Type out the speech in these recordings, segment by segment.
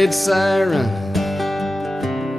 raid siren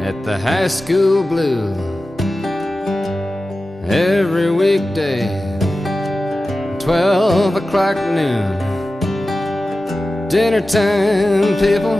at the high school blew. Every weekday, 12 o'clock noon. Dinner time, people,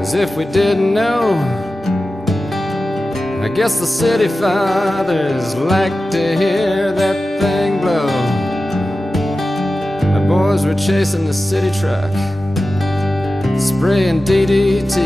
as if we didn't know. I guess the city fathers like to hear that thing blow. The boys were chasing the city truck, spraying DDT.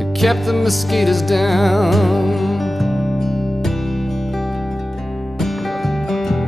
It kept the mosquitoes down.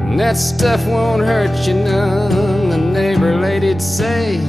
And that stuff won't hurt you none, the neighbor lady'd say.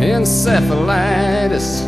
Encephalitis,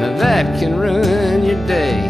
now that can ruin your day.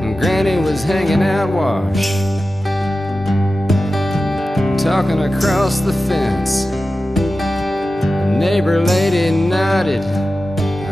And Granny was hanging out wash, talking across the fence. Neighbor lady nodded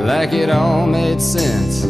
like it all made sense.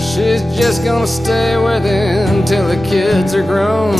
She's just gonna stay with him till the kids are grown.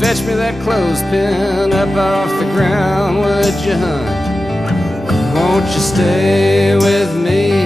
Fetch me that clothespin up off the ground, would you, hun? Won't you stay with me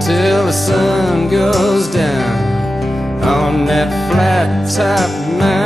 till the sun goes down on that flat top mountain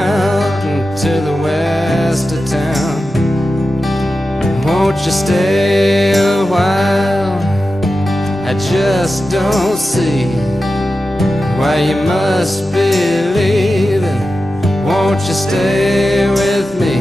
to the west of town? Won't you stay a while? I just don't see why you must be leaving. Won't you stay with me?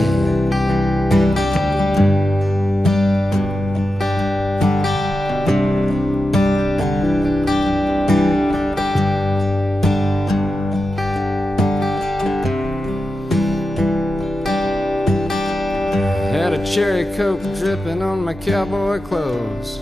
Cherry coke dripping on my cowboy clothes.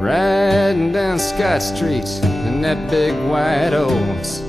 Riding down Scott Street in that big white Olds.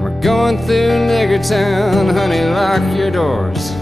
We're going through Nigger Town, honey, lock your doors.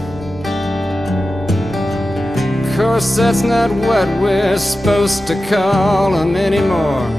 Of course, that's not what we're supposed to call them anymore.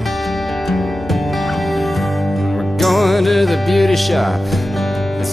We're going to the beauty shop,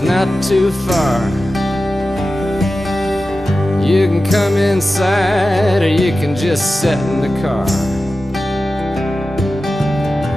not too far. You can come inside or you can just sit in the car.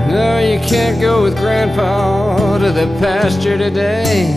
No, you can't go with Grandpa to the pasture today.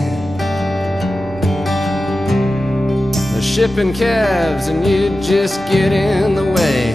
They're shipping calves and you just get in the way.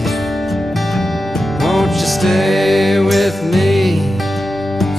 Won't you stay with me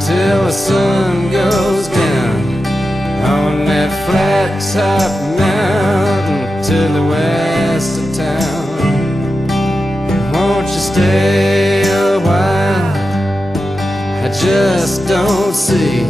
till the sun goes flat top mountain? to the west of town. Won't you stay a while? I just don't see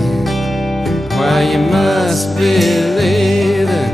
why you must be leaving.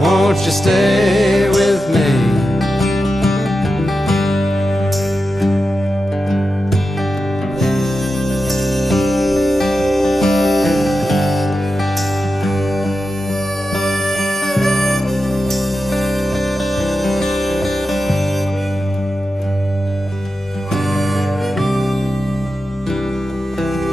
Won't you stay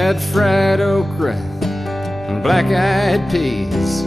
had fried okra and black eyed peas.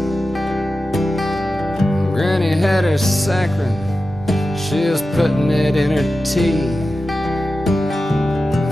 Granny had her saccharin, she was putting it in her tea.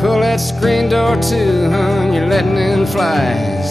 Pull that screen door to, hon, you're letting in flies.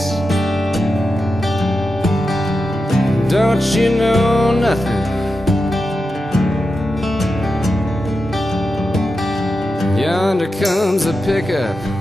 Don't you know nothing? Yonder comes a pickup.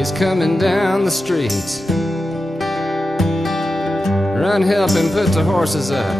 He's coming down the street. Run, help him put the horses up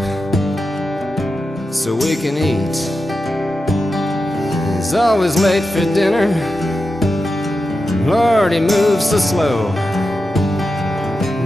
so we can eat. He's always late for dinner. Lord, he moves so slow.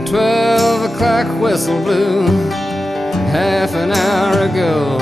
Twelve o'clock whistle blew half an hour ago.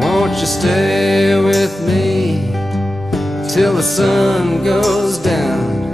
Won't you stay with me till the sun goes down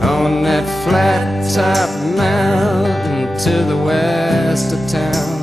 on that flat top mountain to the west of town?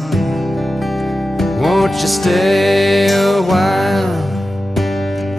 Won't you stay a while?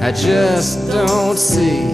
I just don't see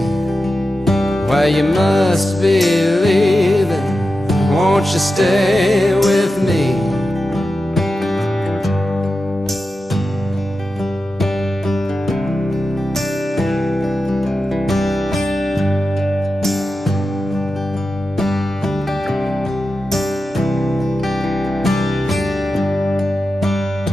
why you must be leaving. Won't you stay with me?